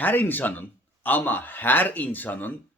her insanın ama her insanın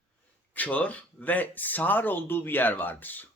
kör ve sağır olduğu bir yer vardır.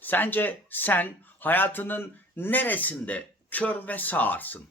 Sence sen hayatının neresinde kör ve sağırsın?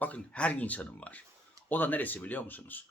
Bakın her insanın var. O da neresi biliyor musunuz?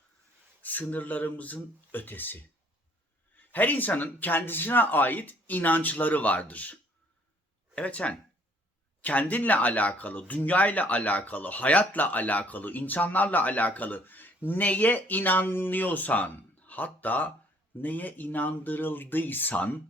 Sınırlarımızın ötesi. Her insanın kendisine ait inançları vardır. Evet sen kendinle alakalı, dünyayla alakalı, hayatla alakalı, insanlarla alakalı neye inanıyorsan, hatta neye inandırıldıysan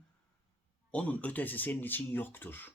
onun ötesi senin için yoktur.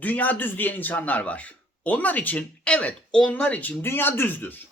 Dünya düz diyen insanlar var. Onlar için evet, onlar için dünya düzdür.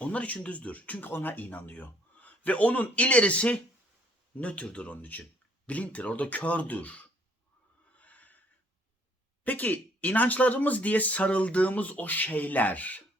Onlar için düzdür. Çünkü ona inanıyor. Ve onun ilerisi nötrdür onun için. Bilintir, orada kördür. Peki inançlarımız diye sarıldığımız o şeyler.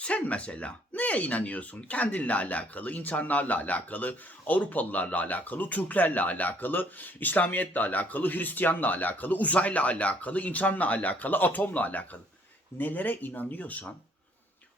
Sen mesela neye inanıyorsun? Kendinle alakalı, insanlarla alakalı, Avrupalılarla alakalı, Türklerle alakalı, İslamiyetle alakalı, Hristiyanla alakalı, uzayla alakalı, insanla alakalı, atomla alakalı. Nelere inanıyorsan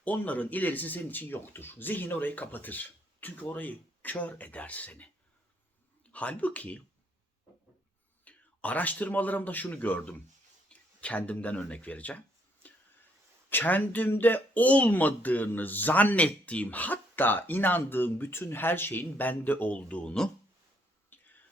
onların ilerisi senin için yoktur. Zihin orayı kapatır. Çünkü orayı kör eder seni. Halbuki araştırmalarımda şunu gördüm. Kendimden örnek vereceğim. Kendimde olmadığını zannettiğim hatta inandığım bütün her şeyin bende olduğunu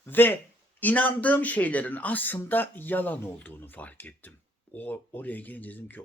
ve inandığım şeylerin aslında yalan olduğunu fark ettim. O oraya gelince dedim ki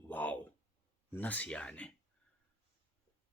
wow nasıl yani?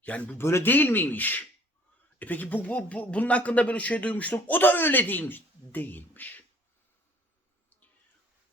Yani bu böyle değil miymiş? E peki bu, bu, bu bunun hakkında böyle şey duymuştum. O da öyle değilmiş. Değilmiş.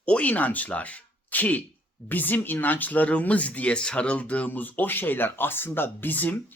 O inançlar ki bizim inançlarımız diye sarıldığımız o şeyler aslında bizim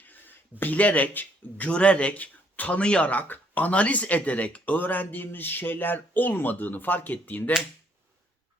bilerek, görerek, tanıyarak, analiz ederek öğrendiğimiz şeyler olmadığını fark ettiğimde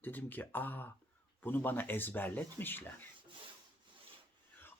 dedim ki aa bunu bana ezberletmişler.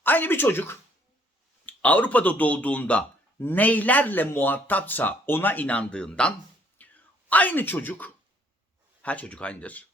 Aynı bir çocuk Avrupa'da doğduğunda neylerle muhatapsa ona inandığından aynı çocuk her çocuk aynıdır.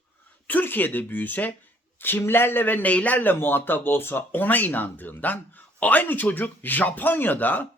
Türkiye'de büyüse kimlerle ve neylerle muhatap olsa ona inandığından aynı çocuk Japonya'da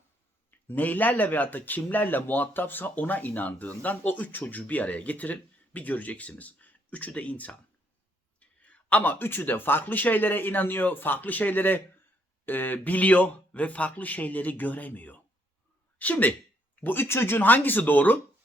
neylerle veyahut da kimlerle muhatapsa ona inandığından o üç çocuğu bir araya getirin bir göreceksiniz. Üçü de insan. Ama üçü de farklı şeylere inanıyor, farklı şeylere e, biliyor ve farklı şeyleri göremiyor. Şimdi bu üç çocuğun hangisi doğru?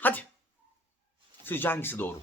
Hadi. Sizce hangisi doğru?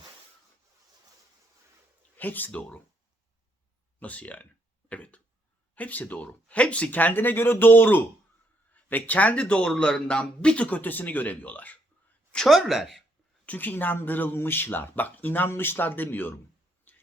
Hepsi doğru. Nasıl yani? Evet. Hepsi doğru. Hepsi kendine göre doğru. Ve kendi doğrularından bir tık ötesini göremiyorlar. Körler. Çünkü inandırılmışlar. Bak inanmışlar demiyorum.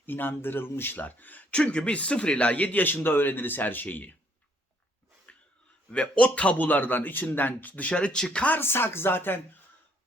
İnandırılmışlar. Çünkü biz 0 ila 7 yaşında öğreniriz her şeyi. Ve o tabulardan içinden dışarı çıkarsak zaten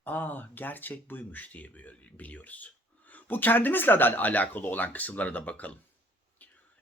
aa gerçek buymuş diye biliyoruz. Bu kendimizle de alakalı olan kısımlara da bakalım.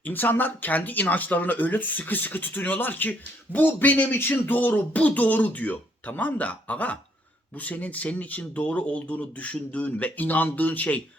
İnsanlar kendi inançlarına öyle sıkı sıkı tutunuyorlar ki bu benim için doğru, bu doğru diyor. Tamam da aga bu senin senin için doğru olduğunu düşündüğün ve inandığın şey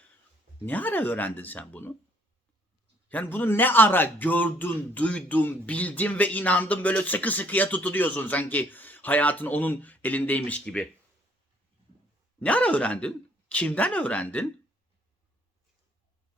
ne ara öğrendin sen bunu? Yani bunu ne ara gördün, duydun, bildin ve inandın böyle sıkı sıkıya tutunuyorsun sanki hayatın onun elindeymiş gibi. Ne ara öğrendin? Kimden öğrendin?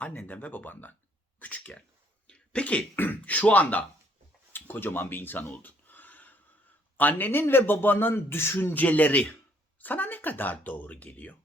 Annenden ve babandan. Küçükken. Peki şu anda kocaman bir insan oldun. Annenin ve babanın düşünceleri sana ne kadar doğru geliyor?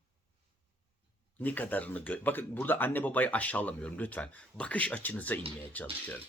Ne kadarını gö- Bakın burada anne babayı aşağılamıyorum lütfen. Bakış açınıza inmeye çalışıyorum.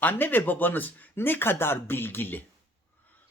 Anne ve babanız ne kadar bilgili?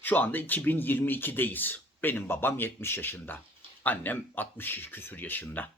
Şu anda 2022'deyiz. Benim babam 70 yaşında. Annem 60 küsur yaşında.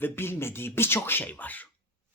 Ve bilmediği birçok şey var.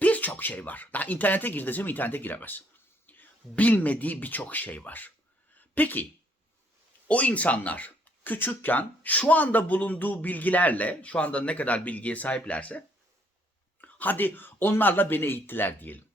Birçok şey var. Daha internete gir desem internete giremez. Bilmediği birçok şey var. Peki o insanlar küçükken şu anda bulunduğu bilgilerle, şu anda ne kadar bilgiye sahiplerse hadi onlarla beni eğittiler diyelim.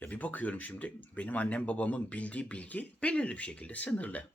Ya bir bakıyorum şimdi benim annem babamın bildiği bilgi belirli bir şekilde sınırlı.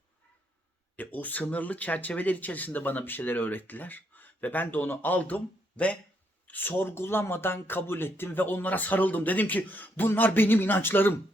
E, o sınırlı çerçeveler içerisinde bana bir şeyler öğrettiler. Ve ben de onu aldım ve sorgulamadan kabul ettim ve onlara sarıldım. Dedim ki bunlar benim inançlarım.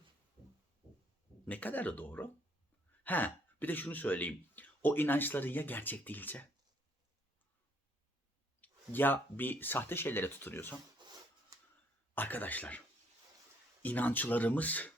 Ne kadarı doğru? Ha, bir de şunu söyleyeyim. O inançların ya gerçek değilse? Ya bir sahte şeylere tutunuyorsan? Arkadaşlar, inançlarımız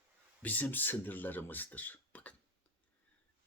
bizim sınırlarımızdır. Bakın.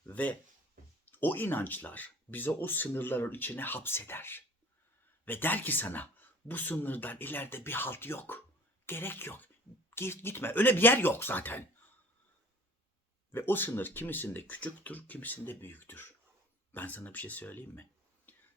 Ve o inançlar bize o sınırların içine hapseder. Ve der ki sana bu sınırdan ileride bir halt yok. Gerek yok. Git, gitme. Öyle bir yer yok zaten. Ve o sınır kimisinde küçüktür, kimisinde büyüktür. Ben sana bir şey söyleyeyim mi?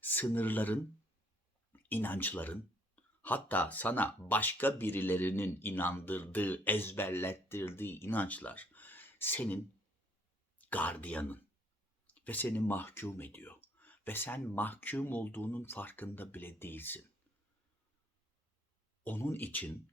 Sınırların, inançların, hatta sana başka birilerinin inandırdığı, ezberlettirdiği inançlar senin gardiyanın ve seni mahkum ediyor. Ve sen mahkum olduğunun farkında bile değilsin. Onun için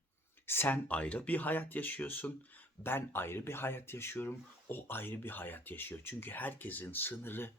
sen ayrı bir hayat yaşıyorsun, ben ayrı bir hayat yaşıyorum, o ayrı bir hayat yaşıyor. Çünkü herkesin sınırı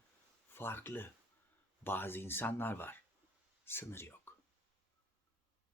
farklı. Bazı insanlar var, sınır yok.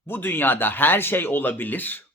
Bu dünyada her şey olabilir.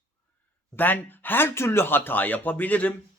Ben her türlü hata yapabilirim.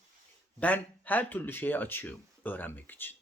Ben her türlü şeye açığım öğrenmek için.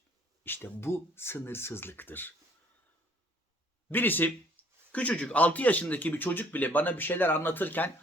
İşte bu sınırsızlıktır. Birisi küçücük 6 yaşındaki bir çocuk bile bana bir şeyler anlatırken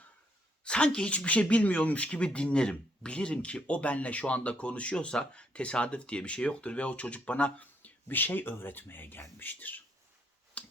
sanki hiçbir şey bilmiyormuş gibi dinlerim. Bilirim ki o benle şu anda konuşuyorsa tesadüf diye bir şey yoktur ve o çocuk bana bir şey öğretmeye gelmiştir.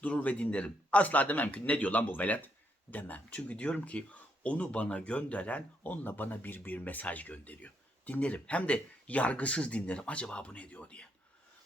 Durur ve dinlerim. Asla demem ki ne diyor lan bu velet demem. Çünkü diyorum ki onu bana gönderen onunla bana bir bir mesaj gönderiyor. Dinlerim. Hem de yargısız dinlerim. Acaba bu ne diyor diye.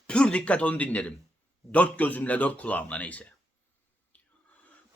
Pür dikkat onu dinlerim. Dört gözümle dört kulağımla neyse.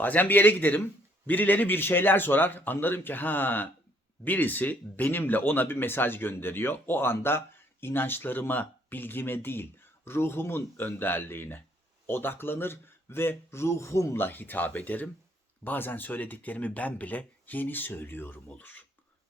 Bazen bir yere giderim. Birileri bir şeyler sorar. Anlarım ki ha birisi benimle ona bir mesaj gönderiyor. O anda inançlarıma, bilgime değil, ruhumun önderliğine odaklanır ve ruhumla hitap ederim. Bazen söylediklerimi ben bile yeni söylüyorum olur.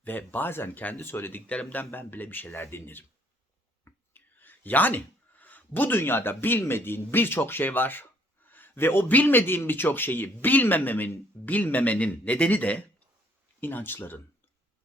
Ve bazen kendi söylediklerimden ben bile bir şeyler dinlerim. Yani bu dünyada bilmediğin birçok şey var ve o bilmediğin birçok şeyi bilmememin, bilmemenin nedeni de inançların.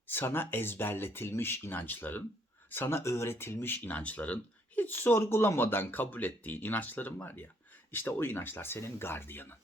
Sana ezberletilmiş inançların, sana öğretilmiş inançların, hiç sorgulamadan kabul ettiğin inançların var ya. İşte o inançlar senin gardiyanın.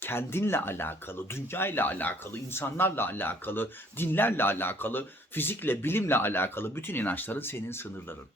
Kendinle alakalı, dünyayla alakalı, insanlarla alakalı, dinlerle alakalı, fizikle, bilimle alakalı bütün inançların senin sınırların.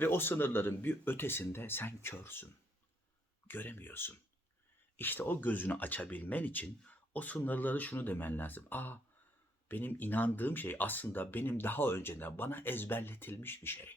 Ve o sınırların bir ötesinde sen körsün. Göremiyorsun. İşte o gözünü açabilmen için o sınırları şunu demen lazım. Aa benim inandığım şey aslında benim daha önceden bana ezberletilmiş bir şey.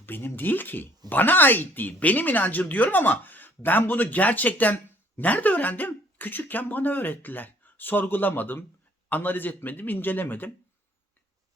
Bu benim değil ki. Bana ait değil. Benim inancım diyorum ama ben bunu gerçekten nerede öğrendim? Küçükken bana öğrettiler. Sorgulamadım, analiz etmedim, incelemedim.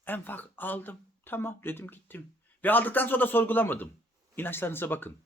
Enfak aldım. Tamam dedim gittim. Ve aldıktan sonra da sorgulamadım. İnançlarınıza bakın.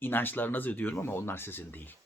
İnançlarınızı diyorum ama onlar sizin değil.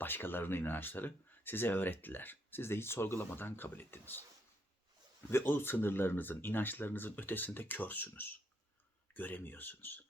Başkalarının inançları size öğrettiler. Siz de hiç sorgulamadan kabul ettiniz. Ve o sınırlarınızın, inançlarınızın ötesinde körsünüz. Göremiyorsunuz.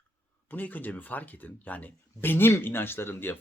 Bunu ilk önce bir fark edin. Yani benim inançlarım diye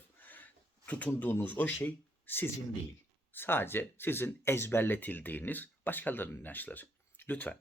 tutunduğunuz o şey sizin değil. Sadece sizin ezberletildiğiniz başkalarının inançları. Lütfen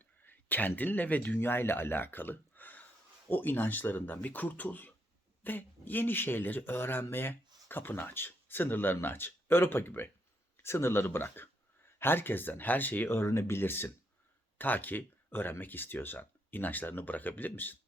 kendinle ve dünyayla alakalı o inançlarından bir kurtul ve yeni şeyleri öğrenmeye kapını aç. Sınırlarını aç. Avrupa gibi. Sınırları bırak. Herkesten her şeyi öğrenebilirsin. Ta ki öğrenmek istiyorsan inançlarını bırakabilir misin?